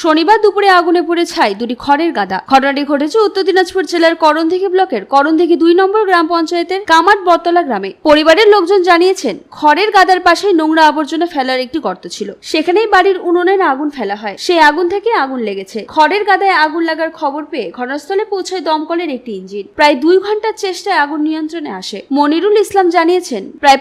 শনিবার দুপুরে আগুনে পড়ে ছাই দুটি খড়ের গাদা। ঘটনাটি ঘটেছে উত্তর দিনাজপুর জেলার করণদিঘি ব্লকের করণদিঘি দুই নম্বর গ্রাম পঞ্চায়েতের কামাট বতলা গ্রামে। পরিবারের লোকজন জানিয়েছেন, খড়ের গাদার পাশে নোংরা আবর্জনা ফেলার একটি গর্ত ছিল। সেখানেই বাড়ির উনুনের আগুন ফেলা হয়। সেই আগুন থেকে আগুন লেগেছে। খড়ের গাদায় আগুন লাগার খবর পেয়ে ঘটনাস্থলে পৌঁছায় দমকলের একটি ইঞ্জিন। প্রায় দুই ঘণ্টার চেষ্টায় আগুন নিয়ন্ত্রণে আসে। মনিরুল ইসলাম জানিয়েছেন, প্রায়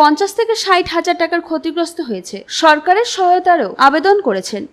পঞ্চাশ থেকে ষাট হাজার টাকার ক্ষতিগ্রস্ত হয়েছে। সরকারের সহায়তারও আবেদন করেছেন।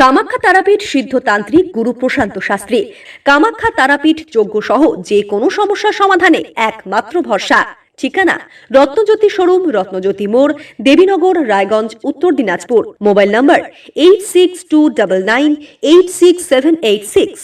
কামাখ্যা তারাপীঠ সিদ্ধতান্ত্রিক গুরু প্রশান্ত শাস্ত্রী। কামাখ্যা তারাপীঠ যজ্ঞ সহ যে কোনো সমস্যার সমাধানে একমাত্র ভরসা। ঠিকানা রত্নজ্যোতি শোরুম রত্নজ্যোতি মোড় Debinagar Raiganj Uttar Dinajpur. Mobile number eight six two double nine eight six seven eight six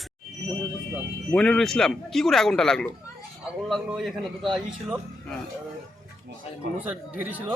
Mainul Islam কি করে আগুনটা লাগল? আগুন লাগল এখানে দুটো ই ছিল। হ্যাঁ। মুসের ঢেরি ছিল।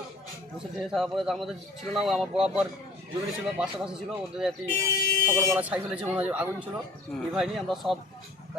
মুসের ঢেরি থাকার পরে ছিল না আমার বরাবর জমি ছিল পাশাপাশি ছিল ওদের একটি সকালবেলা ছাই ফেলেছে মনে হয় আগুন ছিল এই ভাইনি আমরা সব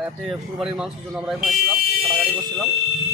একটি ফুলবাড়ির মানুষের জন্য আমরা এখানে ছিলাম গাড়ি করছিলাম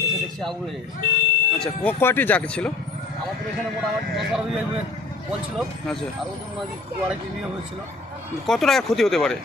এসে দেখছি আগুন লেগে গেছে আচ্ছা ক- কয়টি জায়গা ছিল আমাদের এখানে মোটামুটি দশ বারো বিঘা জমি বলছিল আচ্ছা আর ওদের মনে হয় দু আড়াই বিঘা হয়েছিল কত টাকার ক্ষতি হতে পারে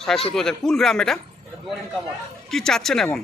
সাড়ে সত্তর হাজার কোন গ্রাম এটা কি চাচ্ছেন এখন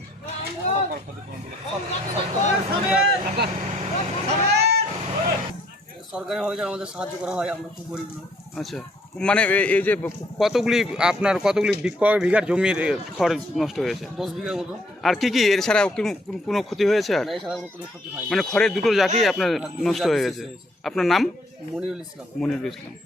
সরকারিভাবে যেন আমাদের সাহায্য করা হয় আমরা খুব গরিব লোক। আচ্ছা। মানে এ- এই যে কতগুলি আপনার কতগুলি বি- কয় বিঘার জমির এ, খড় নষ্ট হয়েছে? দশ বিঘার মতো। আর কি কি এছাড়া কোনো- কোনো- কোনো ক্ষতি হয়েছে আর? না এছাড়া কোনো কোনো ক্ষতি হয়নি। মানে খড়ের দুটো জাকি আপনার নষ্ট হয়ে গেছে। আপনার নাম? মনিরুল ইসলাম। মনিরুল ইসলাম।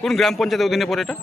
কোন গ্রাম পঞ্চায়েতের অধীনে পড়ে এটা?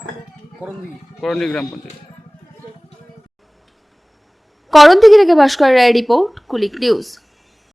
করণদিঘি। করণী গ্রাম পঞ্চায়েত। করণ থেকে ভাস্কর রায় রিপোর্ট কুলিক নিউজ।